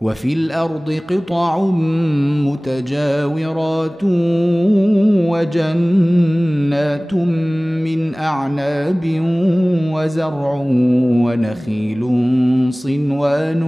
وفي الأرض قطع متجاورات وجنات من أعناب وزرع ونخيل صنوان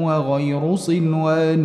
وغير صنوان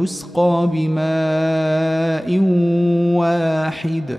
يسقى بماء واحد.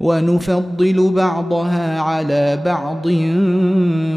ونفضل بعضها على بعض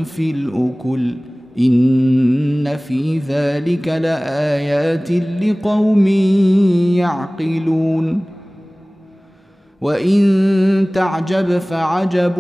في الأكل. ان في ذلك لايات لقوم يعقلون وان تعجب فعجب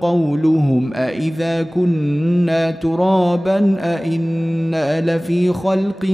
قولهم أإذا كنا ترابا أإنا لفي خلق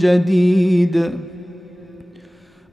جديد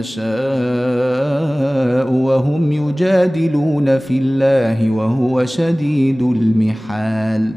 يشاء وهم يجادلون في الله وهو شديد المحال.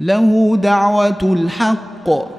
له دعوة الحق.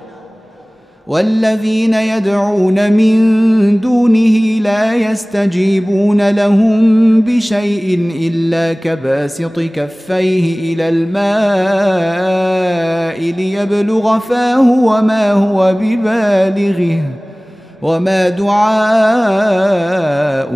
والذين يدعون من دونه لا يستجيبون لهم بشيء إلا كباسط كفيه إلى الماء ليبلغ فاه وما هو ببالغه. وما دعاء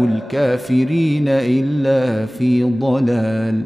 الكافرين الا في ضلال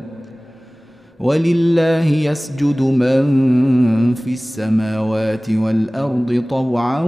ولله يسجد من في السماوات والارض طوعا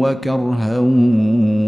وكرها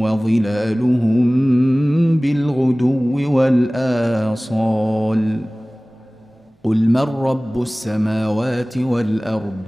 وظلالهم بالغدو والاصال قل من رب السماوات والارض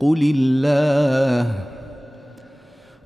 قل الله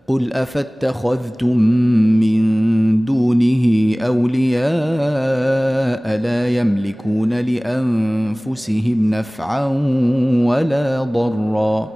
قل أفاتخذتم من دونه أولياء لا يملكون لأنفسهم نفعا ولا ضرا.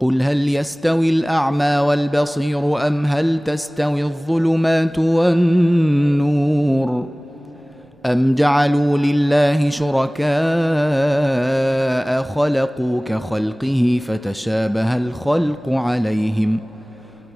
قل هل يستوي الأعمى والبصير أم هل تستوي الظلمات والنور؟ أم جعلوا لله شركاء خلقوا كخلقه فتشابه الخلق عليهم ۖ؟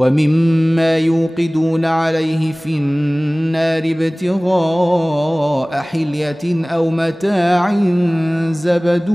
ومما يوقدون عليه في النار ابتغاء حلية أو متاع زبد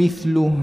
مثله.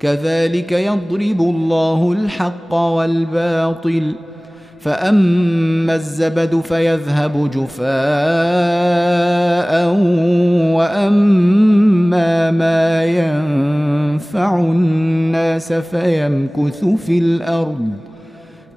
كذلك يضرب الله الحق والباطل. فأما الزبد فيذهب جفاء وأما ما ينفع الناس فيمكث في الأرض.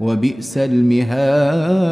وبئس المهاد.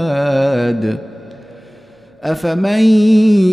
أفمن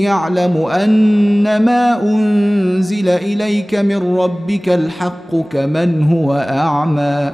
يعلم أن ما أنزل إليك من ربك الحق كمن هو أعمى؟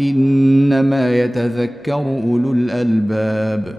إنما يتذكر أولو الألباب.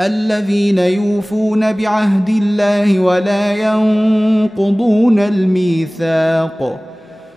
الذين يوفون بعهد الله ولا ينقضون الميثاق.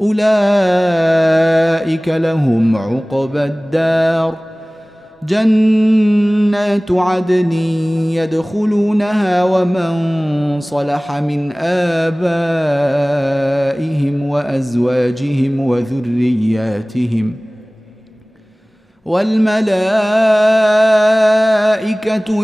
أولئك لهم عقبى الدار. جنات عدن يدخلونها ومن صلح من آبائهم وأزواجهم وذرياتهم. والملائكة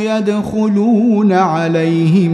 يدخلون عليهم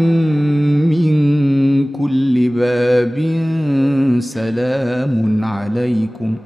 من كل باب سلام عليكم.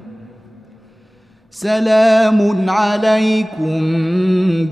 سلام عليكم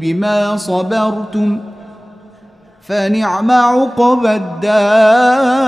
بما صبرتم فنعم عقبى الدار.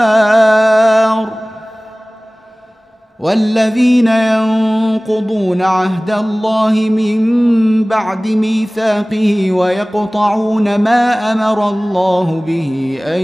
والذين ينقضون عهد الله من بعد ميثاقه ويقطعون ما أمر الله به أن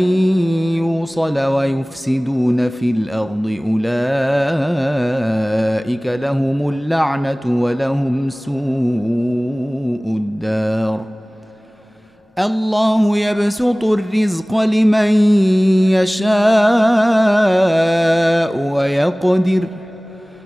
يوصل ويفسدون في الأرض أولئك لهم اللعنة ولهم سوء الدار. الله يبسط الرزق لمن يشاء ويقدر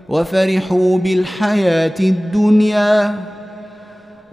وفرحوا بالحياة الدنيا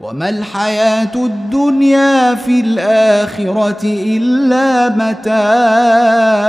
وما الحياة الدنيا في الآخرة إلا متاع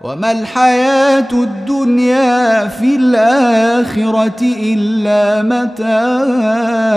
وما الحياة الدنيا في الآخرة إلا متاع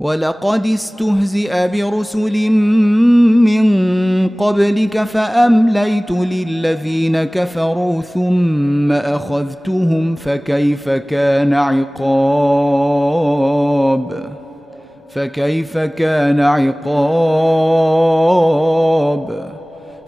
ولقد استهزئ برسل من قبلك فأمليت للذين كفروا ثم أخذتهم فكيف كان عقاب؟ فكيف كان عقاب؟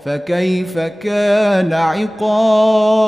فكيف كان عقاب؟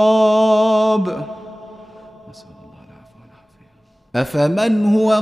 أفمن هو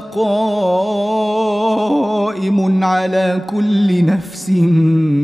قائم على كل نفس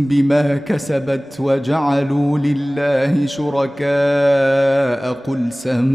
بما كسبت وجعلوا لله شركاء قل سموهم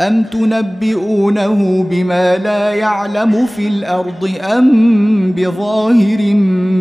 أم تنبئونه بما لا يعلم في الأرض أم بظاهر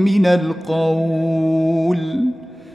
من القول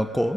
واق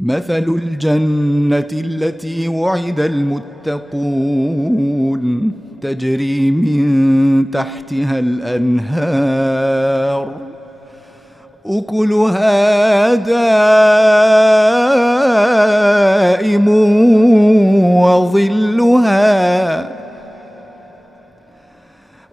مثل الجنة التي وعد المتقون تجري من تحتها الأنهار. أكلها دائم وظلها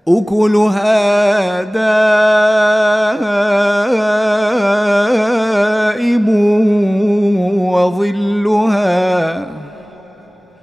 أكلها دائم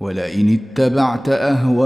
ولئن اتبعت أهواءهم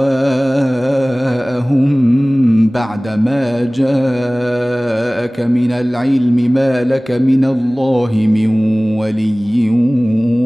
بعدما جاءك من العلم ما لك من الله من ولي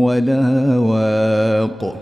ولا واق.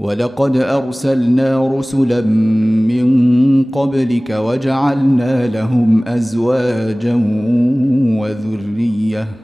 ولقد أرسلنا رسلا من قبلك وجعلنا لهم أزواجا وذرية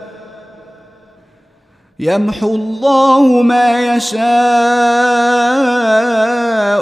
يمحو الله ما يشاء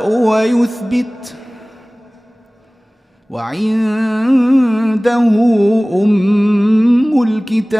ويثبت. وعنده أم الكتاب.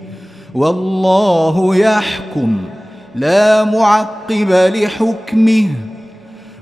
والله يحكم. لا معقب لحكمه.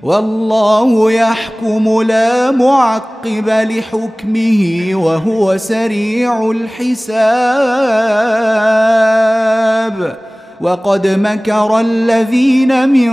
والله يحكم لا معقب لحكمه وهو سريع الحساب. وقد مكر الذين من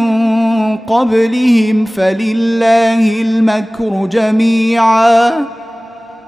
قبلهم فلله المكر جميعا.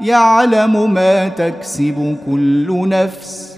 يعلم ما تكسب كل نفس.